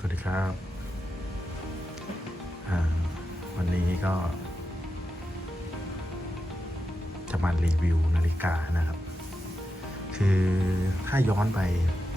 สวัสดีครับวันนี้ก็ จะมารีวิวนาฬิกานะครับ คือถ้าย้อนไป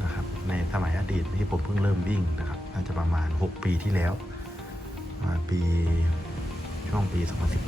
นะครับ ในสมัยอดีตที่ผมเพิ่งเริ่มวิ่งนะครับน่าจะประมาณ 6 ปีที่แล้วประมาปีช่วงปี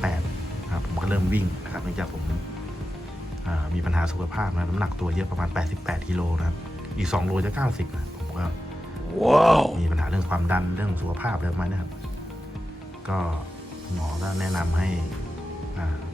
2018นะครับผมก็เริ่มวิ่งนะครับเนื่องจากผมมีปัญหาสุขภาพนะน้ำหนักตัวเยอะประมาณ 88กิโลนะครับ อีก 2 โลจะ 90นะผมก็ มีปัญหาเรื่องความดันเรื่องสุขภาพอะไรประมาณนี้ครับ ก็หมอก็แนะนำให้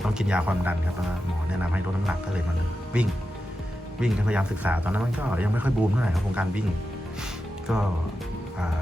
ต้องกินยาความดันครับแล้วหมอแนะนำให้ลดน้ำหนักก็เลยมาเลยวิ่ง วิ่งก็พยายามศึกษาตอนนั้นมันก็ยังไม่ค่อยบูมเท่าไหร่ครับวงการวิ่ง ก็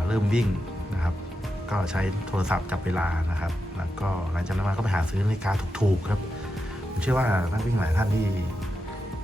เริ่มวิ่งนะครับ ก็ใช้โทรศัพท์จับเวลานะครับ แล้วก็หลังจากนั้นมาก็ไปหาซื้อนาฬิกาถูกๆครับผมเชื่อว่านักวิ่งหลายท่านที่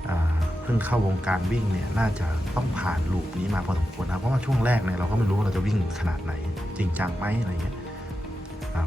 อ่า เพิ่งเข้าวงการวิ่งเนี่ยน่าจะต้องผ่านลูปนี้มาพอสมควรนะเพราะว่าช่วงแรกเนี่ยเราก็ไม่รู้ว่าเราจะวิ่งขนาดไหน จริงจังไหมอะไรเงี้ย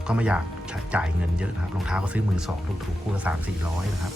ก็ไม่อยากจ่ายเงินเยอะนะครับรองเท้าก็ซื้อมือสองถูกๆคู่ละสามสี่ร้อยนะครับ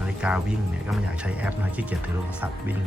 นาฬิกาวิ่งเนี่ยก็ไม่อยากใช้แอปนะขี้เกียจถือโทรศัพท์วิ่ง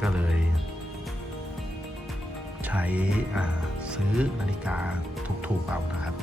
ก็เลย ใช้ซื้อนาฬิกาถูกๆเอานะครับ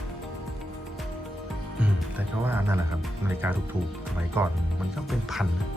แต่ก็ว่านั่นแหละครับนาฬิกาถูกๆสมัยก่อนมันก็เป็นพันนะ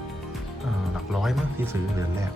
หลักร้อยมั้งที่ซื้อเดือนแรก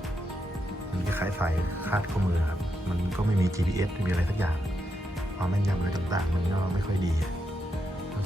มันคล้ายสายคาดข้อมือครับ มันก็ไม่มี GPS ไม่มีอะไรสักอย่าง ความแม่นยำอะไรต่างๆ มันก็ไม่ค่อยดี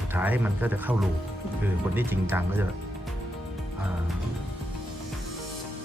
สุดท้ายมันก็จะเข้าลูปคือคนที่จริงจังก็จะ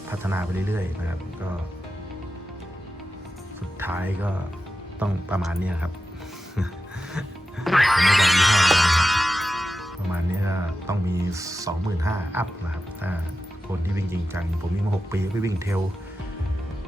พัฒนาไปเรื่อยๆนะครับก็ สุดท้ายก็ต้องประมาณนี้ครับผมไม่บอกยี่ห้อประมาณนี้ก็ต้องมี 25,000อัพนะครับ คนที่วิ่งจริงจัง ผมวิ่งมา6ปีไปวิ่งเทล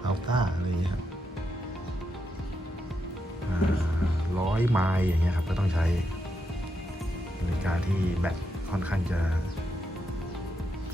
อัลต้าอะไรอย่างเงี้ยครับร้อยไมล์อย่างเงี้ยครับ ก็ต้องใช้นาฬิกาที่แบตค่อนข้างจะ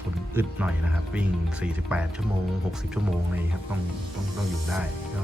คนอึดหน่อยนะครับ วิ่ง 48 ชั่วโมง 60 ชั่วโมงอะไรอย่างเลยครับต้องต้องต้องอยู่ได้ก็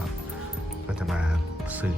ก็จะมาซื้อ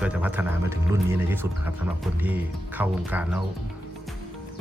ก็จะพัฒนามาถึงรุ่นนี้ในที่สุดนะครับสำหรับคนที่เข้าวงการแล้ว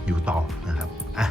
อยู่ต่อนะครับอะ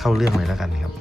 เข้าเรื่องเลยแล้วกันครับ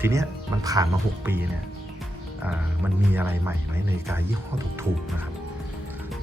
ทีเนี้ยมันผ่านมา 6 ปีเนี่ยมันมีอะไรใหม่ไหมในการยี่ห้อถูกๆนะครับ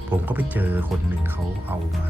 ผมก็ไปเจอคนหนึ่งเขาเอามา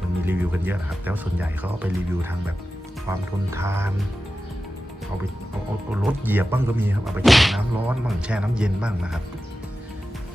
มันมีรีวิวกันเยอะนะครับแต่ว่าส่วนใหญ่เขาเอาไปรีวิวทางแบบความทนทาน เอาไปเอาเอาเอารถเหยียบบ้างก็มีครับ เอาไปแช่น้ำร้อนบ้างแช่น้ำเย็นบ้างนะครับ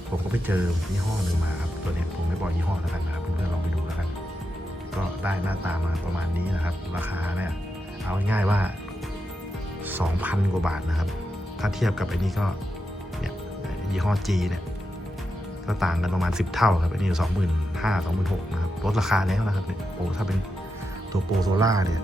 ผมก็ไปเจอยี่ห้อหนึ่งมาครับ ตัวนี้ผมไม่บอกยี่ห้อแล้วกันนะครับเพื่อนๆลองไปดูแล้วกัน ก็ได้หน้าตามาประมาณนี้นะครับ ราคา เอาง่ายๆว่า 2,000 กว่าบาทนะครับ ถ้าเทียบกับไอ้นี่ก็เนี่ยยี่ห้อ G เนี่ยก็ต่างกันประมาณ 10 เท่าครับไอ้นี่สองหมื่นห้าสองหมื่นหกนะครับลดราคาแล้วนะครับเนี่ยโอ้ถ้าเป็นตัวโปรโซล่าเนี่ย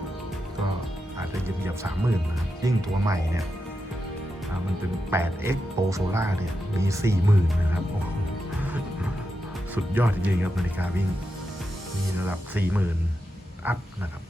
ก็อาจจะเหยียบสามหมื่นนะครับยิ่งตัวใหม่เนี่ยมันเป็น 8x Pro Solar เนี่ย มี 40,000 นะครับ โอ้โหสุดยอดจริงๆครับนาฬิกาวิ่ง มีระดับ 40,000 อัพนะครับ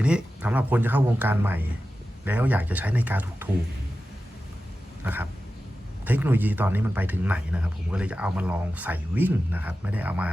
ทีนี้สำหรับคนจะเข้าวงการใหม่ แล้วอยากจะใช้ในาฬิกาถูกๆนะครับ เทคโนโลยีตอนนี้มันไปถึงไหนนะครับ ผมก็เลยจะเอามาลองใส่วิ่งนะครับ ไม่ได้เอามา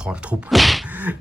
คอนทุบ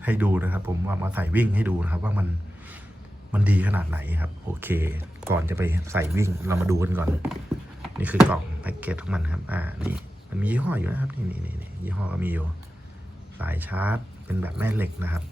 ให้ดูนะครับ ผมว่ามาใส่วิ่งให้ดูนะครับ ว่ามันมันดีขนาดไหนครับ โอเค ก่อนจะไปใส่วิ่งเรามาดูกันก่อน นี่คือกล่องแพ็กเกจของมันครับ อ่านี่มันมียี่ห้ออยู่นะครับ นี่นี่นี่ยี่ห้อก็มีอยู่ สายชาร์จ เป็นแบบแม่เหล็กนะครับ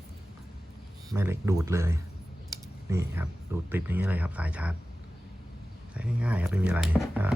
แม่เหล็กดูดเลย นี่ครับ ดูติดอย่างนี้เลยครับ สายชาร์จใช้ง่ายๆครับไม่มีอะไรก็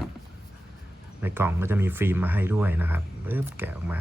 ในกล่องก็จะมีฟิล์มมาให้ด้วยนะครับปึ๊บแกะออกมา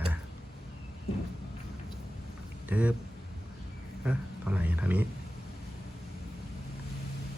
ปึ๊บเอ๊ะตรงไหนทางนี้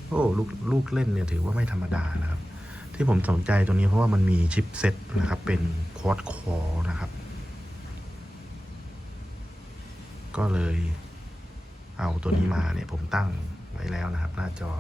โอ้ลูกลูกเล่นเนี่ยถือว่าไม่ธรรมดานะครับ ที่ผมสนใจตัวนี้เพราะว่ามันมีชิปเซ็ตนะครับ เป็นควอดคอนะครับ ก็เลย เอาตัวนี้มาเนี่ยผมตั้ง ไว้แล้วนะครับ หน้าจอ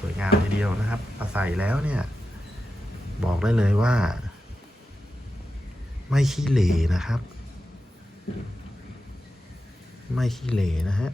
สวยงามทีเดียวนะครับเอาใส่แล้วเนี่ย บอกได้เลยว่า ไม่ขี้เหร่นะครับ ไม่ขี้เหร่นะฮะ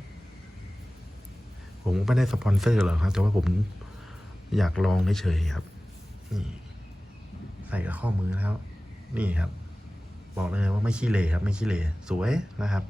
ผมไม่ได้สปอนเซอร์หรอกครับ แต่ว่าผมอยากลองเฉยๆครับ นี่ ใส่กับข้อมือแล้ว นี่ครับ บอกเลยว่าไม่ขี้เหร่ครับ ไม่ขี้เหร่สวยนะครับ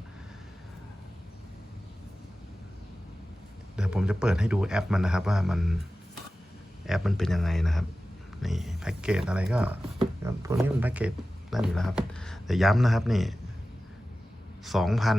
เดี๋ยวผมจะเปิดให้ดูแอปมันนะครับ ว่ามันแอปมันเป็นยังไงนะครับนี่แพ็กเกจอะไรก็พวกนี้มันแพ็กเกจนั่นอยู่แล้วครับ แต่ย้ำนะครับนี่สองพัน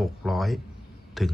หกร้อยถึง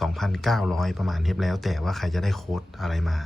สองพันเก้าร้อยประมาณนี้แล้ว แต่ว่าใครจะได้โค้ดอะไรมา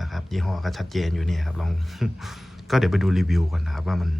นะครับ ยี่ห้อก็ชัดเจนอยู่เนี่ยครับ ลอง ก็เดี๋ยวไปดูรีวิวกันนะครับ ว่ามัน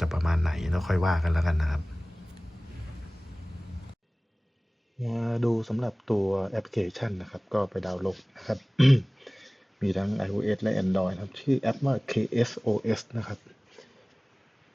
จะประมาณไหนแล้วค่อยว่ากันแล้วกันนะครับ มาดูสำหรับตัวแอปพลิเคชันนะครับ ก็ไปดาวน์โหลดนะครับ มีทั้ง iOS และ Android นะครับ ชื่อแอปว่า KSOS นะครับ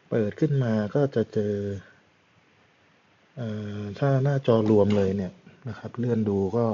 เปิดขึ้นมาก็จะเจออถ้าหน้าจอรวมเลยเนี่ยนะครับ เลื่อนดูก็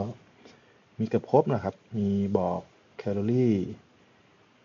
มีเกือบครบนะครับ มีบอกแคลอรี่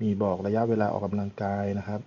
มีบอกระยะเวลาออกกำลังกายนะครับ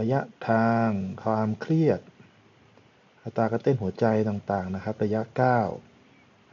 ระยะทางความเครียด อัตราการเต้นหัวใจต่างๆนะครับ ระยะก้า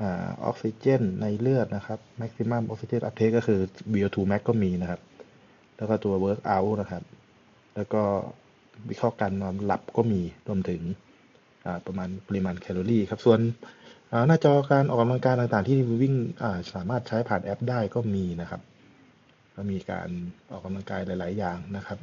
ออกซิเจนในเลือดนะครับ maximum oxygen uptake ก็คือ VO2 max ก็มีนะครับ แล้วก็ตัว workout นะครับ แล้วก็วิเคราะห์การนอนหลับก็มีรวมถึงประมาณปริมาณแคลอรี่ครับ ส่วนหน้าจอการออกกำลังกายต่างๆ ที่วิ่งอ่าสามารถใช้ผ่านแอปได้ก็มีนะครับ ก็มีการออกกำลังกายหลาย ๆ อย่างนะครับ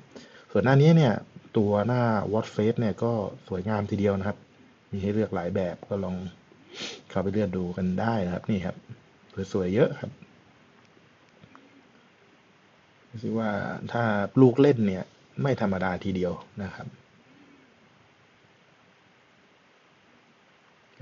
ส่วนหน้านี้เนี่ยตัวหน้า Watch Face เนี่ยก็สวยงามทีเดียวนะครับ มีให้เลือกหลายแบบก็ลองเข้าไปเลือกดูกันได้นะครับ นี่ครับสวยๆเยอะครับดูสิว่าถ้าลูกเล่นเนี่ย ไม่ธรรมดาทีเดียวนะครับ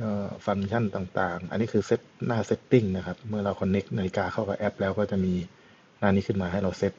ก็ฟังก์ชันต่างๆ อันนี้คือเซตหน้าเซตติ้งนะครับ เมื่อเรา connect นาฬิกาเข้ากับแอป แล้วก็จะมีหน้านี้ขึ้นมาให้เราเซต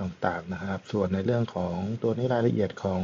ต่างๆนะครับ ส่วนในเรื่องของตัวนี้รายละเอียดของ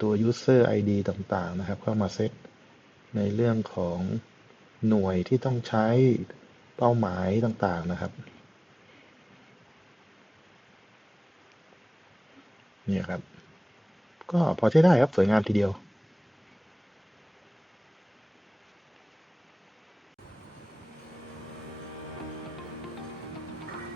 ตัว user ID ต่างๆ นะครับ เข้ามาเซตในเรื่องของหน่วยที่ต้องใช้เป้าหมายต่างๆ นะครับนี่ครับ ก็พอใช้ได้ครับ สวยงามทีเดียว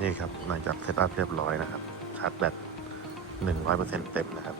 นี่ครับ หลังจากเซตอัพเรียบร้อยนะครับชาร์จแบต หนึ่งร้อยเปอร์เซ็นต์เต็มนะครับ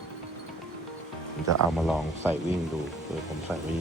ผมจะเอามาลองใส่วิ่งดูโดยผมใส่ไว้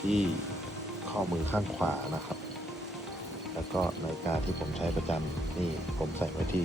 ที่ข้อมือข้างขวานะครับ แล้วก็นาฬิกาที่ผมใช้ประจำนี่ผมใส่ไว้ที่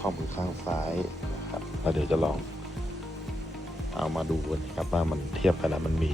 ข้อมือข้างซ้ายนะครับแล้วเดี๋ยวจะลอง เอามาดูกันครับว่ามันเทียบกันแล้วมันมี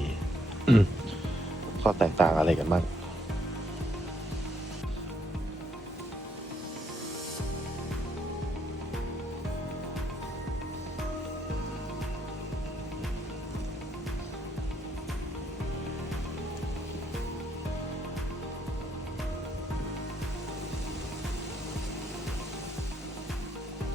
ข้อแตกต่างอะไรกันบ้าง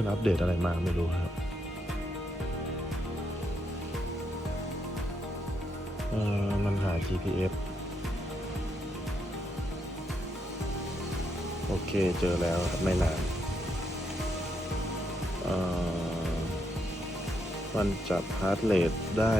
ขึ้นอัปเดตอะไรมาไม่รู้ครับเออมันหา GPS โอเคเจอแล้วครับไม่นานเออมันจับฮาร์ดเรทได้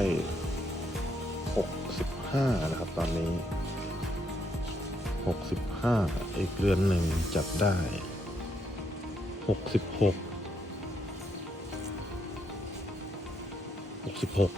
65 นะครับตอนนี้ 65 อีกเรือนหนึ่งจับได้ 66 66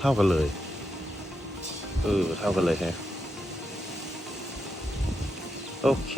เท่ากันเลย เออ เท่ากันเลยแฮะ โอเค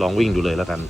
ลองวิ่งดูเลยแล้วกัน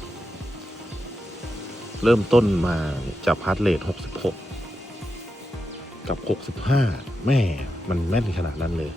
เริ่มต้นมาจับฮาร์ดเรท66 กับ 65 แม่ มันแม่นขนาดนั้นเลย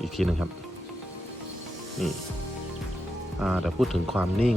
อีกทีหนึ่งครับ นี่ อ่าแต่พูดถึงความนิ่ง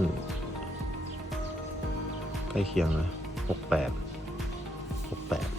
ล้เคียงนะ68 68หกแปด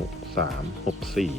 หกสามหกสี่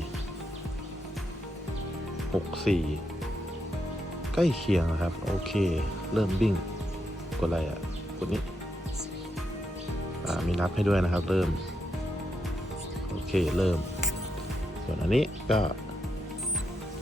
หกสี่ใกล้เคียงนะครับ โอเค เริ่มวิ่งกดอะไรอะกดนี้อ่ามีนับให้ด้วยนะครับ เริ่ม โอเค เริ่ม ส่วนอันนี้ก็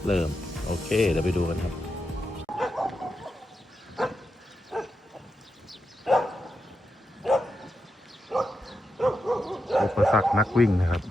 เริ่ม โอเค เดี๋ยวไปดูกันครับ สักนักวิ่งนะครับ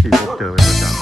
ที่พบเจอเป็นประจำ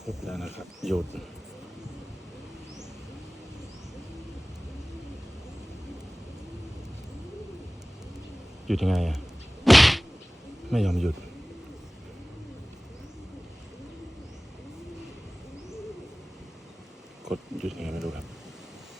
ครบแล้วนะครับ หยุดหยุดยังไงอะ ไม่ยอมหยุดยังไงไม่รู้ครับ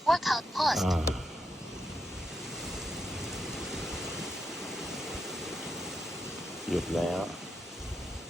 Workout paused. อ่า หยุดแล้ว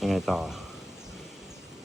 ยังไง ต่อ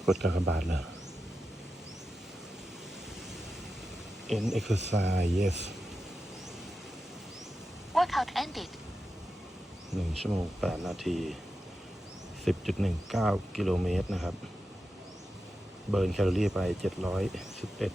กดกากบาทเลย end exercise yes Workout ended. หนึ่งชั่วโมงแปดนาทีสิบจุดหนึ่งเก้ากิโลเมตรนะครับ เบิร์นแคลอรี่ไปเจ็ดร้อยสิบเอ็ด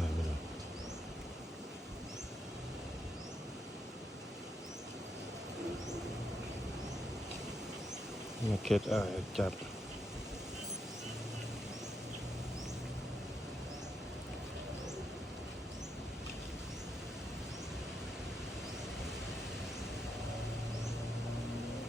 ให้ทำอะไม่หรู้มาเก็ตอ่าจัด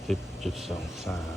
สิบจุดสองสาม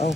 เอา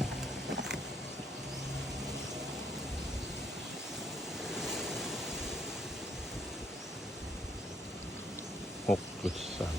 หกจุดสาม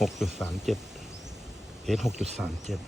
หกจุดสามเจ็ดเอสหกจุดสามเจ็ด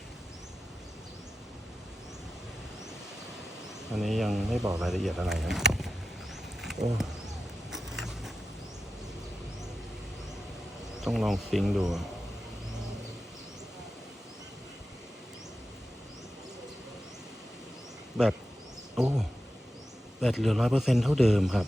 อันนี้ยังไม่บอกรายละเอียดอะไรนะโอ้ต้องลองซิงค์ดู แบตโอ้แบตเหลือร้อยเปอร์เซ็นเท่าเดิมครับ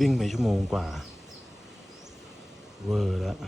วิ่งไปชั่วโมงกว่า เวอร์แล้ว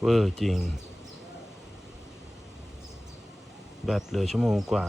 เวอร์จริง แบตเหลือชั่วโมงกว่า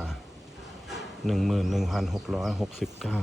หนึ่งหมื่นหนึ่งพันหกร้อยหกสิบเก้า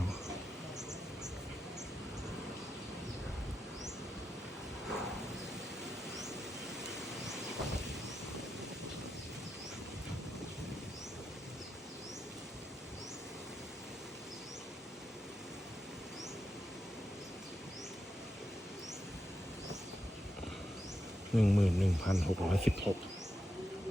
หนึ่งหมื่นหนึ่งพันหกร้อยสิบหก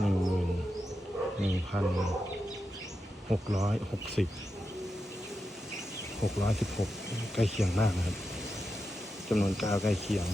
หนึ่งหมื่นหนึ่งพันหกร้อยหกสิบหกร้อยสิบหกใกล้เคียงมากนะครับจำนวนก้าวใกล้เคียง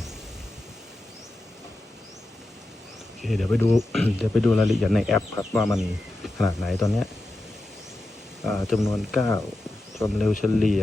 โอเคเดี๋ยวไปดู เดี๋ยวไปดูรายละเอียดในแอปครับว่ามันขนาดไหนตอนเนี้ยจำนวนก้าวความเร็วเฉลี่ย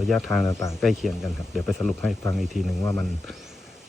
ระยะทางต่างๆ ใกล้เคียงกันครับ เดี๋ยวไปสรุปให้ฟังอีกทีหนึ่งว่ามัน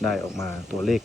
ได้ออกมาตัวเลข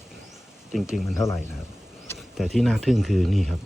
จริง ๆ มันเท่าไหร่นะครับ แต่ที่น่าทึ่งคือนี่ครับ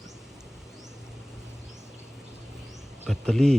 แบตเตอรี่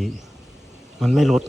มันไม่ลด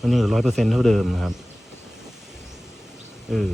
มันยังเหลือร้อยเปอร์เซ็นเท่าเดิมนะครับเออ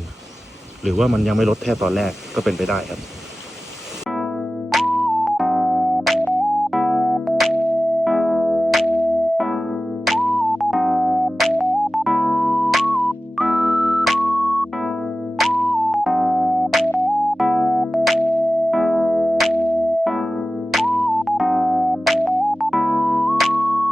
หรือว่ามันยังไม่ลดแค่ตอนแรกก็เป็นไปได้ครับ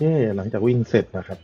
เคหลังจากวิ่งเสร็จนะครับ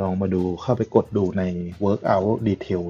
ลองมาดูเข้าไปกดดูใน workout detail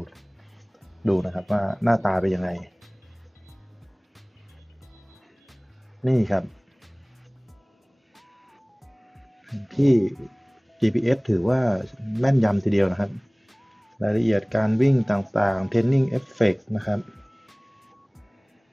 ดูนะครับว่าหน้าตาเป็นยังไง นี่ครับที่ GPS ถือว่าแม่นยำทีเดียวนะครับ รายละเอียดการวิ่งต่างๆ training effect นะครับ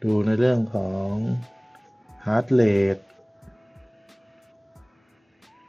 ดูในเรื่องของ heart rate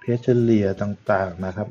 เพจเฉลี่ยต่างๆนะครับ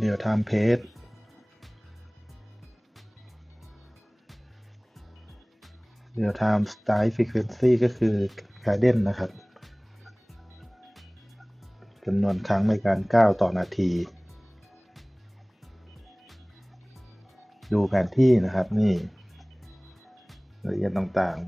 real time pace real time stride frequency ก็คือ cadence นะครับจำนวนครั้งในการก้าวต่อนาที ดูแผนที่นะครับนี่ละเอียดต่าง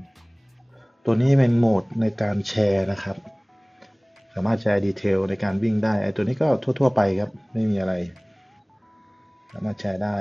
ๆ ตัวนี้เป็นโหมดในการแชร์นะครับามารถแชร์ดีเทลในการวิ่งได้ไอตัวนี้ก็ทั่ว ๆ ไปครับ ไม่มีอะไร สามารถแชร์ได้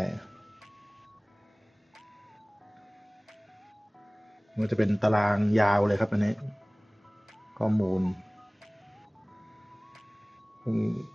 มันจะเป็นตารางยาวเลยครับ อันนี้ ข้อมูล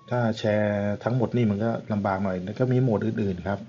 ถ้าแชร์ทั้งหมดนี่มันก็ลำบากหน่อย แล้วก็มีโหมดอื่น ๆ ครับ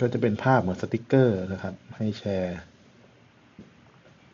ก็จะเป็นภาพเหมือนสติกเกอร์นะครับ ให้แชร์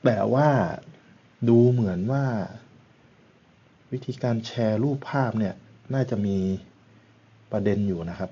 แต่ว่าดูเหมือนว่า วิธีการแชร์รูปภาพเนี่ยน่าจะมีประเด็นอยู่นะครับ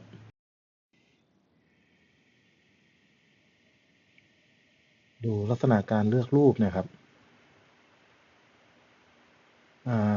ดูลักษณะการเลือกรูปเนี่ยครับ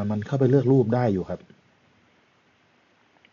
มันเข้าไปเลือกรูปได้อยู่ครับ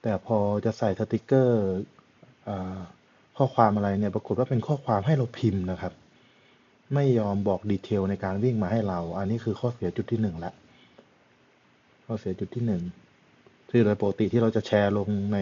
แต่พอจะใส่สติกเกอร์ข้อความอะไรเนี่ยปรากฏว่าเป็นข้อความให้เราพิมพ์นะครับ ไม่ยอมบอกดีเทลในการวิ่งมาให้เรา อันนี้คือข้อเสียจุดที่หนึ่งละ ข้อเสียจุดที่หนึ่งที่โดยปกติที่เราจะแชร์ลงใน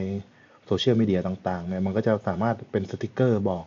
โซเชียลมีเดียต่างๆเนี่ยมันก็จะสามารถเป็นสติกเกอร์บอก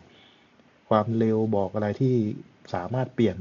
ความเร็วบอกอะไรที่สามารถเปลี่ยน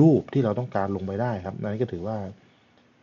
รูปที่เราต้องการลงไปได้ครับอันนี้ก็ถือว่า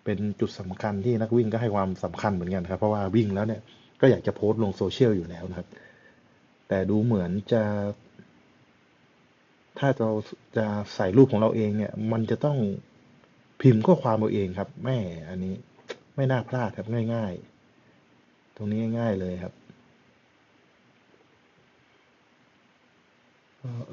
เป็นจุดสำคัญที่นักวิ่งก็ให้ความสำคัญเหมือนกันครับ เพราะว่าวิ่งแล้วเนี่ยก็อยากจะโพสต์ลงโซเชียลอยู่แล้วนะครับ แต่ดูเหมือนจะ ถ้าเราจะใส่รูปของเราเองเนี่ย มันจะต้อง พิมพ์ข้อความเราเองครับแม่อันนี้ไม่น่าพลาดครับง่าย ๆ ตรงนี้ง่ายๆเลยครับ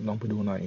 ลองไปดูหน่อย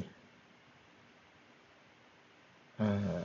อ่า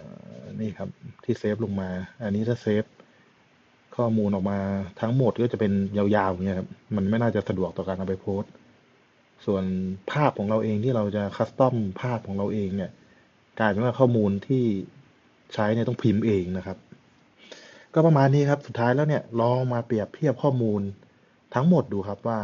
นี่ครับที่เซฟลงมา อันนี้ถ้าเซฟข้อมูลออกมาทั้งหมดก็จะเป็นยาวๆอย่างเงี้ยครับมันไม่น่าจะสะดวกต่อการเอาไปโพสต์ส่วนภาพของเราเองที่เราจะคัสตอมภาพของเราเองเนี่ยกลายเป็นว่าข้อมูลที่ ใช้เนี่ยต้องพิมพ์เองนะครับ ก็ประมาณนี้ครับสุดท้ายแล้วเนี่ยลองมาเปรียบเทียบข้อมูลทั้งหมดดูครับว่า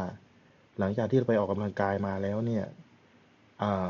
หลังจากที่เราไปออกกำลังกายมาแล้วเนี่ย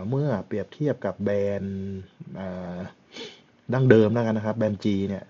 เมื่อเปรียบเทียบกับแบรนด์ดั้งเดิมแล้วกันนะครับ แบรนด์ G เนี่ย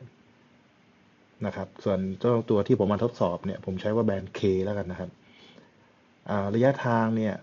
นะครับส่วนเจ้าตัวที่ผมมาทดสอบเนี่ยผมใช้ว่าแบรนด์ K แล้วกันนะครับระยะทางเนี่ย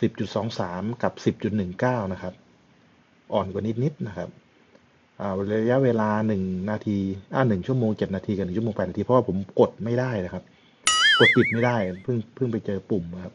สิบจุดสองสามกับสิบจุดหนึ่งเก้านะครับ อ่อนกว่านิดนิดๆนะครับ ระยะเวลาหนึ่งนาทีอ่าหนึ่งชั่วโมงเจ็ดนาทีกับหนึ่งชั่วโมงแปดนาที เพราะว่าผมกดไม่ได้นะครับ กดปิดไม่ได้ เพิ่งเพิ่งไปเจอปุ่มนะครับ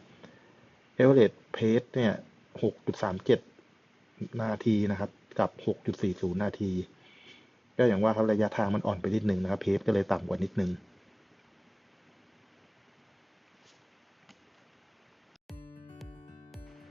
เอเวอเรสเพสเนี่ยหกจุดสามเจ็ดนาทีนะครับ กับหกจุดสี่ศูนย์นาที ก็อย่างว่าครับระยะทางมันอ่อนไปนิดนึงนะครับ เพสก็เลยต่ำกว่านิดนึง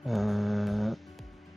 เ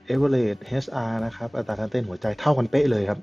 อเวอเรส HR นะครับ อัตราการเต้นหัวใจเท่ากันเป๊ะเลยครับ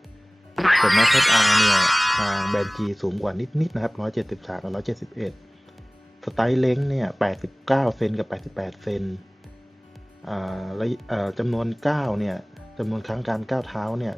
ส่วน Max HR เนี่ย ทางแบรนด์ G สูงกว่านิด ๆ นะครับ 173กับ171 สไตล์เล้งเนี่ย 89 เซนกับ 88 เซนอ่าและอ่าจำนวนก้าเนี่ยจำนวนครั้งการก้าวเท้าเนี่ย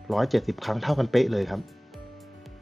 170 ครั้งเท่ากันเป๊ะเลยครับ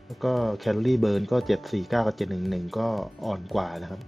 แล้วก็แคลอรี่เบิร์นก็ 749 กับ 711 ก็อ่อนกว่านะครับ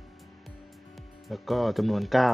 แล้วก็จำนวนก้า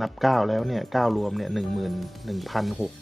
นับก้าแล้วเนี่ยก้ารวมเนี่ยหนึ่งหมื่นหนึ่งพันหก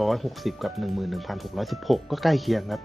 ร้อยหกสิบกับหนึ่งหมื่นหนึ่งพันหกร้อยสิบหกก็ใกล้เคียงครับ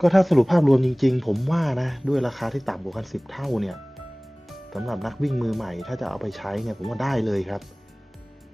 ก็ถ้าสรุปภาพรวมจริง ๆ ผมว่านะด้วยราคาที่ต่ำกว่ากันสิบเท่าเนี่ยสำหรับนักวิ่งมือใหม่ ถ้าจะเอาไปใช้เนี่ยผมว่าได้เลยครับ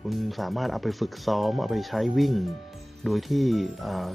คุณสามารถเอาไปฝึกซ้อมเอาไปใช้วิ่ง โดยที่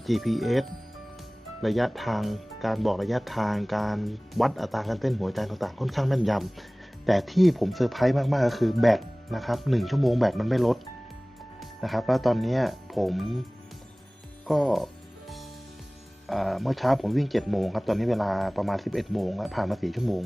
GPS ระยะทางการบอกระยะทางการวัดอัตราการเต้นหัวใจต่างๆ ค่อนข้างแม่นยำ แต่ที่ผมเซอร์ไพรส์มากๆก็คือแบตนะครับหนึ่งชั่วโมงแบตมันไม่ลดนะครับแล้วตอนนี้ผมก็เมื่อเช้าผมวิ่งเจ็ดโมงครับ ตอนนี้เวลาประมาณสิบเอ็ดโมงแล้วผ่านมาสี่ชั่วโมง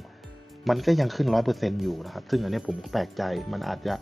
มันก็ยังขึ้นร้อยเปอร์เซ็นอยู่นะครับ ซึ่งอันนี้ผมก็แปลกใจ มันอาจจะ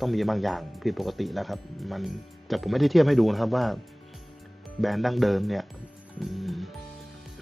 ต้องมีบางอย่างผิดปกติแล้วครับ มันแต่ผมไม่ได้เทียบให้ดูนะครับว่าแบรนด์ดั้งเดิมเนี่ย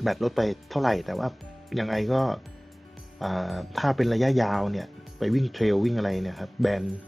แบตลดไปเท่าไหร่ แต่ว่ายังไงก็ ถ้าเป็นระยะยาวเนี่ยไปวิ่งเทรลวิ่งอะไรเนี่ยครับแบรนด์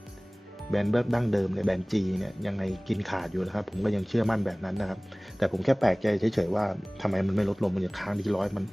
แบรนด์ดั้งเดิมเนี่ยแบรนด์จีเนี่ยยังไงกินขาดอยู่นะครับ ผมก็ยังเชื่อมั่นแบบนั้นนะครับ แต่ผมแค่แปลกใจเฉยๆว่าทำไมมันไม่ลดลงมันจะค้างที่ร้อยมัน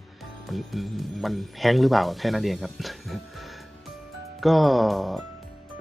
มันมันแห้งหรือเปล่าแค่นั้นเองครับ ก็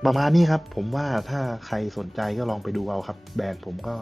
ประมาณนี้ครับ ผมว่าถ้าใครสนใจก็ลองไปดูเอาครับ แบรนด์ผมก็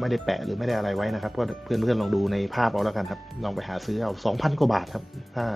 ไม่ได้แปะหรือไม่ได้อะไรไว้นะครับ ก็เพื่อนๆลองดูในภาพเอาแล้วกันครับ ลองไปหาซื้อเอาสองพันกว่าบาทครับ ถ้า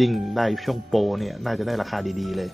ยิ่งได้ช่วงโปรเนี่ยน่าจะได้ราคาดีๆเลย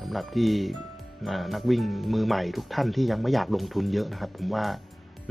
สำหรับที่นักวิ่งมือใหม่ทุกท่านที่ยังไม่อยากลงทุนเยอะนะครับ ผมว่า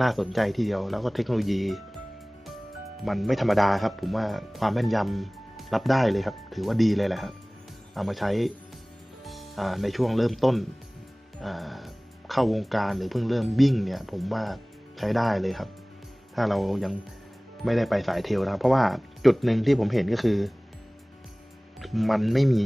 น่าสนใจทีเดียวแล้วก็เทคโนโลยี มันไม่ธรรมดาครับ ผมว่าความแม่นยำรับได้เลยครับ ถือว่าดีเลยแหละครับเอามาใช้ในช่วงเริ่มต้น เข้าวงการหรือเพิ่งเริ่มวิ่งเนี่ย ผมว่าใช้ได้เลยครับ ถ้าเรายังไม่ได้ไปสายเทลนะครับ เพราะว่าจุดหนึ่งที่ผมเห็นก็คือ มันไม่มี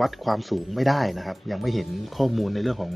วัดความสูงไม่ได้นะครับ ยังไม่เห็นข้อมูลในเรื่องของ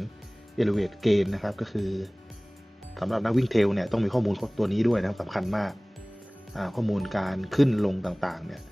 elevate gain นะครับ ก็คือสำหรับนักวิ่งเทลเนี่ยต้องมีข้อมูลตัวนี้ด้วยนะครับสำคัญมากาข้อมูลการขึ้นลงต่างๆ เนี่ย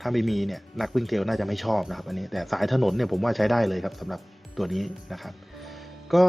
ถ้าไม่มีเนี่ยนักวิ่งเทลน่าจะไม่ชอบนะครับ อันนี้แต่สายถนนเนี่ยผมว่าใช้ได้เลยครับสำหรับ ตัวนี้นะครับ ก็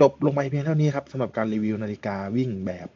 จบลงไปเพียงเท่านี้ครับสำหรับการรีวิวนาฬิกาวิ่งแบบ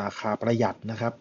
ราคาประหยัดนะครับ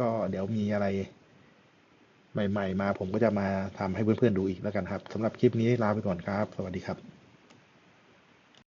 ก็เดี๋ยวมีอะไร ใหม่ ๆ มาผมก็จะมาทำให้เพื่อนๆดูอีกแล้วกันครับสำหรับคลิปนี้ลาไปก่อนครับ สวัสดีครับ